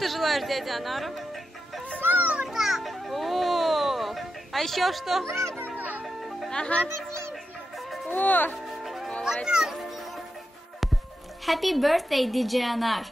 ты желаешь дяде Анару? Солнце. О, а еще что? Ага. О, молодец. Happy birthday, DJ Anar.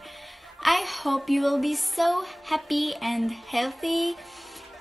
I hope you will be so happy and healthy,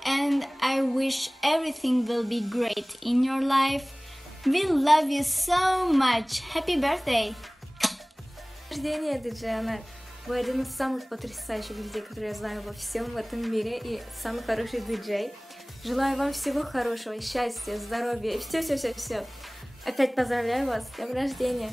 and I wish everything will be great in your life. We love you so much. Happy birthday! рождения, Диджана. Вы один из самых потрясающих людей, которые я знаю во всем этом мире, и самый хороший диджей. Желаю вам всего хорошего, счастья, здоровья и все-все-все-все. Опять поздравляю вас с днем рождения.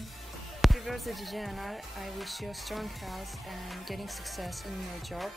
Birthday, DJ Anar. I wish you a strong health and getting success in your job.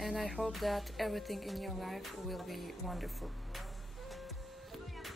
And I hope that everything in your life will be wonderful.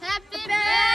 Happy birthday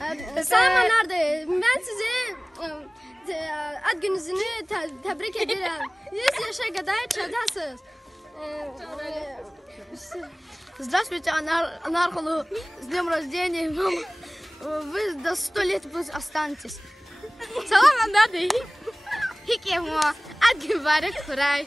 Selam nerede? Ben size e, ad gününüzü te- tebrik ederim. 100 yaşa kadar çadasınız. Здравствуйте, Анар, Анархолу. С днем рождения, мама. Вы до сто лет вы останетесь. Салам Анады. Hikemo. Ad gün mübarek Kuray.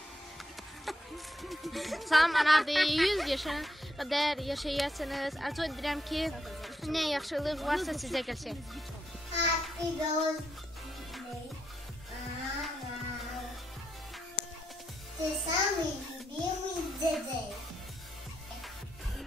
Salam anardı 100 yaşa kadar yaşayasınız. Arzu ederim ki ne yaxşılıq varsa sizə gəlsin. Happy birthday, Anna. Ты самый любимый диджей.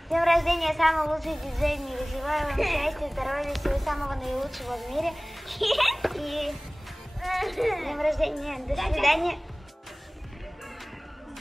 С днем рождения, самый лучший диджей в мире. Желаю вам счастья, здоровья, всего самого наилучшего в мире. И с днем рождения, до свидания.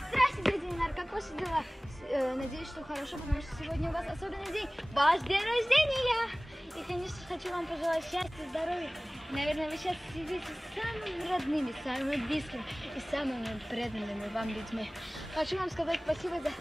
Здравствуйте, Динар, как ваши дела? Э, Надеюсь, что хорошо, потому что сегодня у вас особенный день. Ваш день рождения! И, конечно, хочу вам пожелать счастья, здоровья. Наверное, вы сейчас сидите с самыми родными, самыми близкими и самыми преданными вам людьми. Хочу вам сказать спасибо за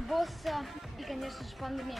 босса и, конечно же, пандемию.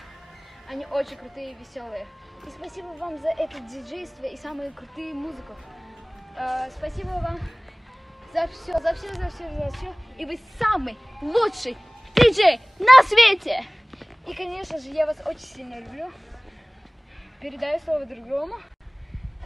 Они очень крутые и веселые. И спасибо вам за это диджейство и самую крутую музыку. Э, спасибо вам за все, за все, за все, за все. И вы самый лучший диджей на свете. И, конечно же, я вас очень сильно люблю. Передаю слово другому.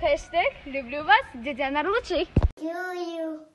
Хэштег «Люблю вас, дядя Нар лучший». Чую.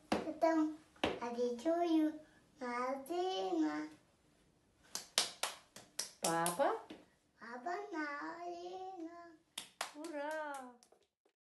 Папа